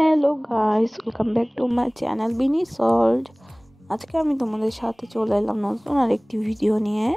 Hello guys welcome back to my channel বিনি সল্ট আজকে আমি তোমাদের সাথে চলে এলাম নতুন আর একটি ভিডিও নিয়ে,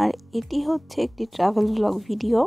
আর এটি হচ্ছে একটি ট্রাভেল ব্লগ ভিডিও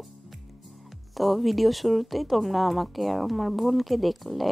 তো ভিডিও শুরুতেই তোমরা আমাকে আর আমার বোনকে দেখলে,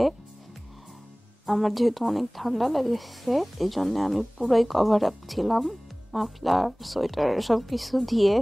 আমার যেহেতু অনেক ঠান্ডা লেগেছে এই জন্য আমি পুরোই কভার আপ ছিলাম, মাফলার, সোয়েটার সব কিছু দিয়ে।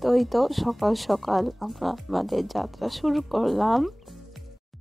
তো এই তো সকাল সকাল আমরা আমাদের যাত্রা শুরু করলাম।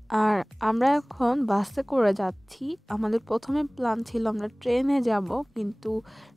আর আমরা এখন বাসে করে যাচ্ছি। আমাদের প্রথমে প্ল্যান ছিল আমরা ট্রেনে যাব, কিন্তু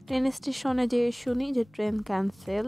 ট্রেন স্টেশনে যে শুনি যে ট্রেন ক্যান্সেল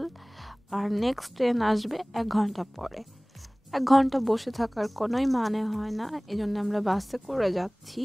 আর নেক্সট ট্রেন আসবে এক ঘণ্টা পরে। এক ঘণ্টা বসে থাকার কোনোই মানে হয় না এই জন্য আমরা বাসে করে যাচ্ছি।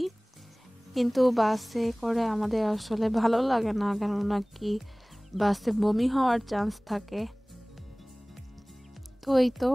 কিন্তু বাসে করে আমাদের আসলে ভালো লাগে না, কেননা কি বাসে বমি হওয়ার চান্স থাকে। তো এই তো,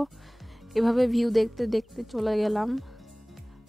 এভাবে ভিউ দেখতে দেখতে চলে গেলাম।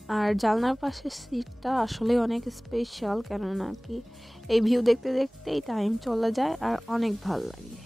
আর জানলার পাশের সিটটা আসলে অনেক স্পেশাল কেননা কি, এই ভিউ দেখতে দেখতেই টাইম চলে যায় আর অনেক ভালো লাগে।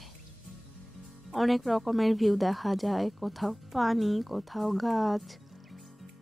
অনেক রকমের ভিউ দেখা যায়, কোথাও পানি, কোথাও গাছ,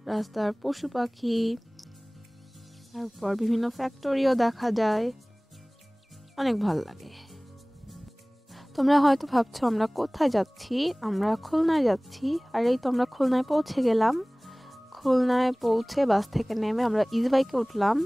রাস্তার পশু পাখি, তারপর বিভিন্ন ফ্যাক্টরিও দেখা যায়, অনেক ভালো লাগে। তোমরা হয়তো ভাবছ, আমরা কোথায় যাচ্ছি? আমরা খুলনায় যাচ্ছি। আর, এই তো আমরা খুলনায় পৌঁছে গেলাম। খুলনায় পৌঁছে বাস থেকে নেমে আমরা ইজি বাইকে উঠলাম।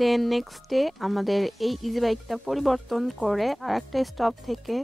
দেন নেক্সট ডে আমাদের এই ইজি বাইকটা পরিবর্তন করে আর একটা স্টপ থেকে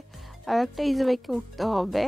আর একটা ইজি বাইকে উঠতে হবে।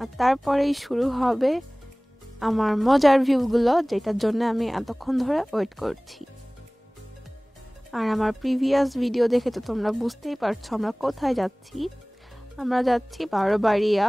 আর তারপরেই শুরু হবে আমার মজার ভিউগুলো যেটার জন্য আমি এতক্ষণ ধরে ওয়েট করছি। আর আমার প্রিভিয়াস ভিডিও দেখে তো তোমরা বুঝতেই পারছ আমরা কোথায় যাচ্ছি। আমরা যাচ্ছি বারোবাড়িয়া।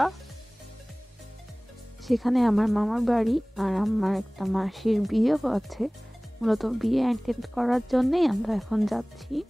সেখানে আমার মামার বাড়ি আর আমার একটা মাসির বিয়েও আছে। মূলত বিয়ে অ্যাটেন্ড করার জন্যেই আমরা এখন যাচ্ছি।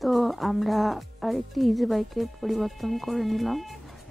তো আমরা আরেকটি ইজি বাইকে পরিবর্তন করে নিলাম।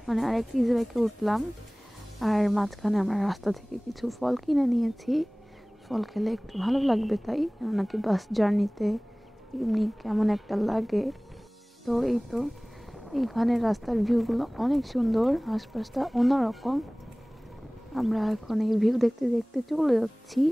মানে আরেকটি ইজি বাইকে উঠলাম। আর মাঝখানে আমরা রাস্তা থেকে কিছু ফল কিনে নিয়েছি। ফল খেলে একটু ভালো লাগবে তাই নাকি বাস জার্নিতে এমনি কেমন একটা লাগে। তো এই তো এইখানে রাস্তার ভিউগুলো অনেক সুন্দর, আশপাশটা অন্যরকম। আমরা এখন এই ভিউ দেখতে দেখতে চলে যাচ্ছি।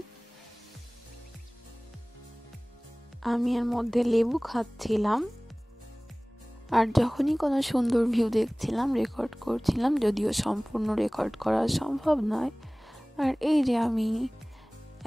আমি এর মধ্যে লেবু খাচ্ছিলাম। আর যখনই কোনো সুন্দর ভিউ দেখছিলাম রেকর্ড করছিলাম, যদিও সম্পূর্ণ রেকর্ড করা সম্ভব নয়। আর এই যে আমি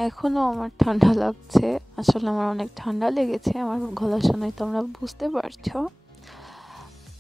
এখনও আমার ঠান্ডা লাগছে। আসলে আমার অনেক ঠান্ডা লেগেছে, আমার গলা শোনায় তোমরা বুঝতে পারছ।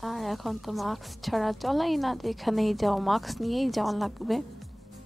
আর এখন তো মাস্ক ছাড়া চলাই না, যেখানেই যাও মাস্ক নিয়েই যাওয়া লাগবে।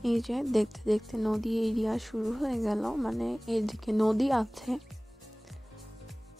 এই যে দেখতে দেখতে নদী এরিয়া শুরু হয়ে গেল মানে এদিকে নদী আছে।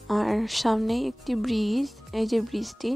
আর সামনেই একটি ব্রিজ, এই যে ব্রিজটি,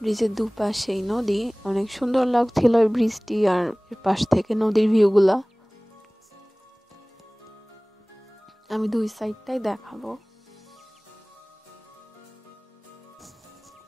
ব্রিজের দুপাশেই নদী। অনেক সুন্দর লাগছিল ওই ব্রিজটি আর পাশ থেকে নদীর ভিউগুলা। আমি দুই সাইডটাই দেখাবো।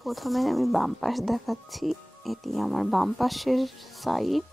প্রথমে আমি বাম পাশ দেখাচ্ছি। এটি আমার বাম পাশের সাইড।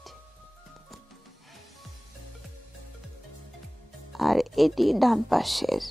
আর এটি ডান পাশের।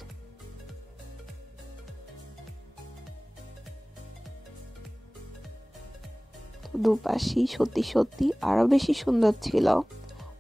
দুপাশই সত্যি সত্যি আরও বেশি সুন্দর ছিল।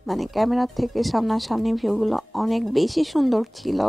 মানে ক্যামেরার থেকে সামনাসামনি ভিউগুলো অনেক বেশি সুন্দর ছিল।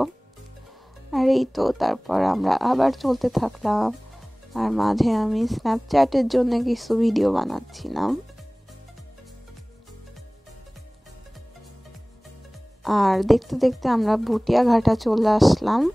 আর এই তো তারপর আমরা আবার চলতে থাকলাম। আর মাঝে আমি স্ন্যাপচ্যাটের জন্য কিছু ভিডিও বানাচ্ছিলাম। আর দেখতে দেখতে আমরা ভুটিয়া ঘাটা চলে আসলাম।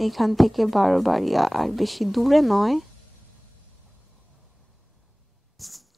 এখান থেকে বারো বাড়িয়া আর বেশি দূরে নয়।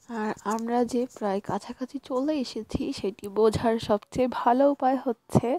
আর আমরা যে প্রায় কাছাকাছি চলে এসেছি, সেটি বোঝার সবচেয়ে ভালো উপায় হচ্ছে,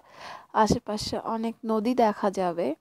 আশেপাশে অনেক নদী দেখা যাবে।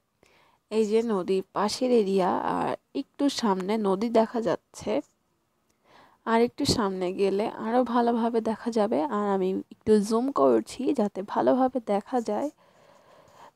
এই যে নদীর পাশের এরিয়া, আর একটু সামনে নদী দেখা যাচ্ছে। আর একটু সামনে গেলে আরও ভালোভাবে দেখা যাবে। আর আমি একটু জুম করছি যাতে ভালোভাবে দেখা যায়।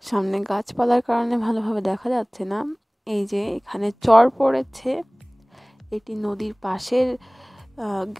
সামনে গাছপালার কারণে ভালোভাবে দেখা যাচ্ছে না। এই যে এখানে চর পড়েছে। এটি নদীর পাশের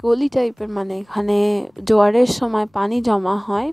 গলি টাইপের মানে এখানে জোয়ারের সময় পানি জমা হয়।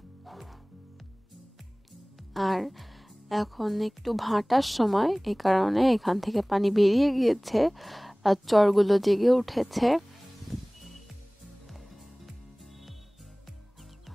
আর এখন একটু ভাটার সময় এই কারণে এখান থেকে পানি বেরিয়ে গিয়েছে। আর চরগুলো জেগে উঠেছে।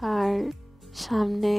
আর সামনে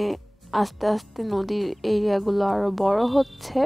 আস্তে আস্তে নদীর এরিয়াগুলো আরও বড় হচ্ছে।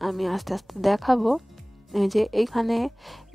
আমি আস্তে আস্তে দেখাবো। এই যে এইখানে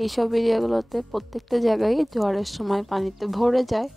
এইসব এরিয়াগুলোতে প্রত্যেকটা জায়গায় ঝড়ের সময় পানিতে ভরে যায়।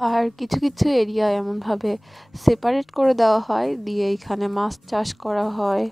আর কিছু কিছু এরিয়া এমনভাবে সেপারেট করে দেওয়া হয়, দিয়ে এখানে মাছ চাষ করা হয়।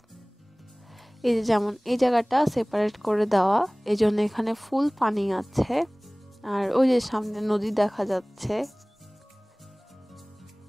এই যে যেমন এই জায়গাটা সেপারেট করে দেওয়া এই জন্য এখানে ফুল পানি আছে। আর ওই যে সামনে নদী দেখা যাচ্ছে।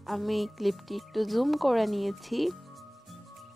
আমি ক্লিপটি একটু জুম করে নিয়েছি,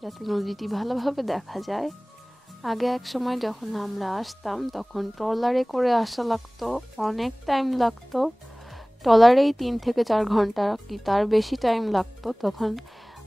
যাতে নদীটি ভালোভাবে দেখা যায়। আগে এক সময় যখন আমরা আসতাম, তখন ট্রলারে করে আসা লাগতো, অনেক টাইম লাগতো। ট্রলারেই তিন থেকে চার ঘণ্টা কি তার বেশি টাইম লাগতো, তখন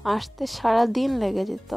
আসতে সারা দিন লেগে যেত।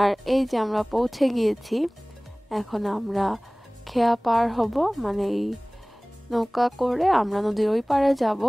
আর এই যে আমরা পৌঁছে গিয়েছি, এখন আমরা খেয়া পার হব মানে এই নৌকা করে আমরা নদীর ওই পাড়ে যাব।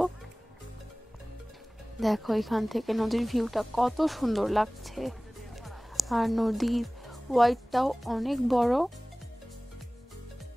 দেখো এখান থেকে নদীর ভিউটা কত সুন্দর লাগছে। আর নদীর ওয়াইটটাও অনেক বড়।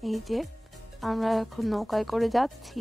এই যে আমরা এখন নৌকায় করে যাচ্ছি।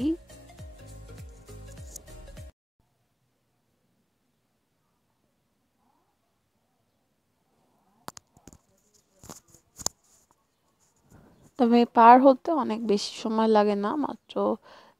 তবে পার হতে অনেক বেশি সময় লাগে না, মাত্র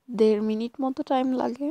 দেড় মিনিট মতো টাইম লাগে।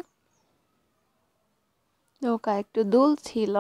নৌকা একটু দুল ছিল।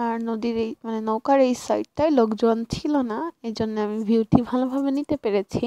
আর নদীর এই মানে নৌকার এই সাইডটায় লোকজন ছিল না এই জন্য আমি ভিউটি ভালোভাবে নিতে পেরেছি।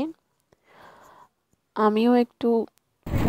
আমিও একটু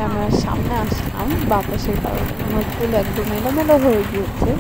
ক্যামেরার সামনে আসলাম বাতাসের কারণে। নদীগুলো একদম এলোমেলো হয়ে গিয়েছে।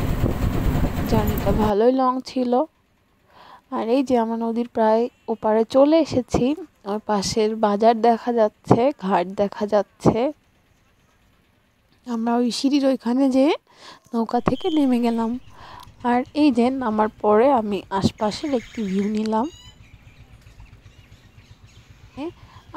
জার্নিটা ভালোই লং ছিল। আর এই যে আমরা নদীর প্রায় ওপারে চলে এসেছি ওই পাশের বাজার দেখা যাচ্ছে, ঘাট দেখা যাচ্ছে। আমরা ওই সিঁড়ির ওইখানে যে নৌকা থেকে নেমে গেলাম। আর এই যে নামার পরে আমি আশপাশের একটি ভিউ নিলাম।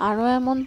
আরও এমন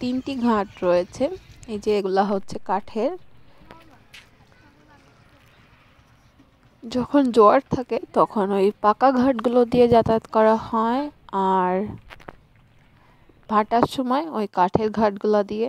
তিনটি ঘাট রয়েছে। এই যে এগুলা হচ্ছে কাঠের। যখন জোয়ার থাকে তখন ওই পাকা ঘাটগুলো দিয়ে যাতায়াত করা হয় আর ভাটার সময় ওই কাঠের ঘাটগুলো দিয়ে।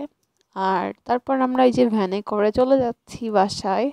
আর তারপর আমরা এই যে ভ্যানে করে চলে যাচ্ছি বাসায়।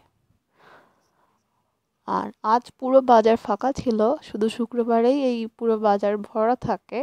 আর আজ পুরো বাজার ফাঁকা ছিল, শুধু শুক্রবারেই এই পুরো বাজার ভরা থাকে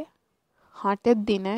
হাটের দিনে।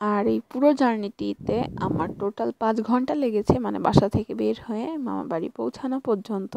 আর এই পুরো জার্নিটিতে আমার টোটাল পাঁচ ঘণ্টা লেগেছে মানে বাসা থেকে বের হয়ে মামা বাড়ি পৌঁছানো পর্যন্ত।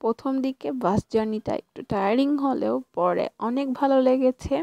প্রথম দিকে বাস জার্নিটা একটু টায়ারিং হলেও পরে অনেক ভালো লেগেছে।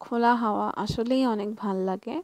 খোলা হাওয়া আসলেই অনেক ভালো লাগে।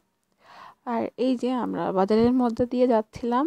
আর এই যে আমরা বাজারের মধ্যে দিয়ে যাচ্ছিলাম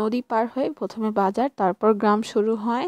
নদী পার হয়ে প্রথমে বাজার, তারপর গ্রাম শুরু হয়।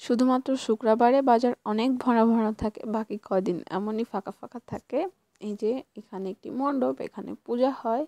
শুধুমাত্র শুক্রবারে বাজার অনেক ভরা ভরা থাকে, বাকি কদিন এমনই ফাঁকা ফাঁকা থাকে। এই যে এখানে একটি মণ্ডপ, এখানে পূজা হয়।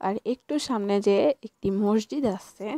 আর একটু সামনে যে একটি মসজিদ আছে,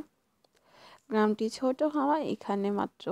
গ্রামটি ছোট হওয়া এখানে মাত্র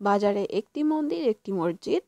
বাজারে একটি মন্দির, একটি মসজিদ।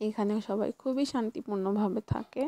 এখানে সবাই খুবই শান্তিপূর্ণভাবে থাকে।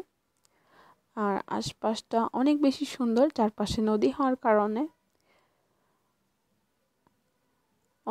আর আশপাশটা অনেক বেশি সুন্দর, চারপাশে নদী হওয়ার কারণে।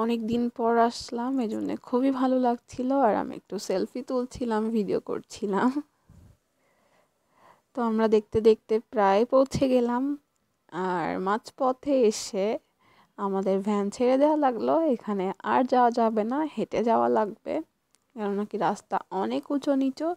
অনেক দিন পর আসলাম এই জন্য খুবই ভালো লাগছিল আর আমি একটু সেলফি তুলছিলাম ভিডিও করছিলাম। তো আমরা দেখতে দেখতে প্রায় পৌঁছে গেলাম আর মাঝপথে এসে আমাদের ভ্যান ছেড়ে দেওয়া লাগল। এখানে আর যাওয়া যাবে না, হেঁটে যাওয়া লাগবে। কেননা কি রাস্তা অনেক উঁচু নিচু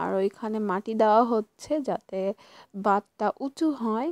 আর ওইখানে মাটি দেওয়া হচ্ছে যাতে বাঁধটা উঁচু হয়।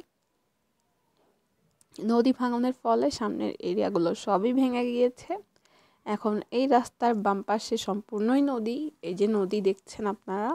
নদী ভাঙনের ফলে সামনের এরিয়াগুলো সবই ভেঙে গিয়েছে। এখন এই রাস্তার বাম পাশে সম্পূর্ণই নদী, এই যে নদী দেখছেন আপনারা।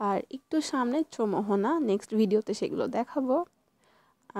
আর একটু সামনে চমোহনা নেক্সট ভিডিওতে সেগুলো দেখাবো।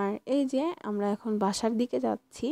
আর এই যে আমরা এখন বাসার দিকে যাচ্ছি,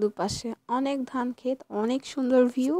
দুপাশে অনেক ধান ক্ষেত, অনেক সুন্দর ভিউ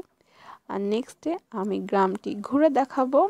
আর নেক্সটে আমি গ্রামটি ঘুরে দেখাবো।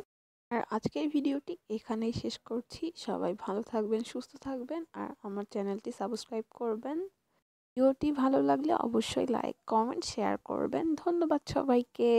আর আজকের ভিডিওটি এখানেই শেষ করছি। সবাই ভালো থাকবেন, সুস্থ থাকবেন আর আমার চ্যানেলটি সাবস্ক্রাইব করবেন। ভিডিওটি ভালো লাগলে অবশ্যই লাইক, কমেন্ট, শেয়ার করবেন। ধন্যবাদ সবাইকে।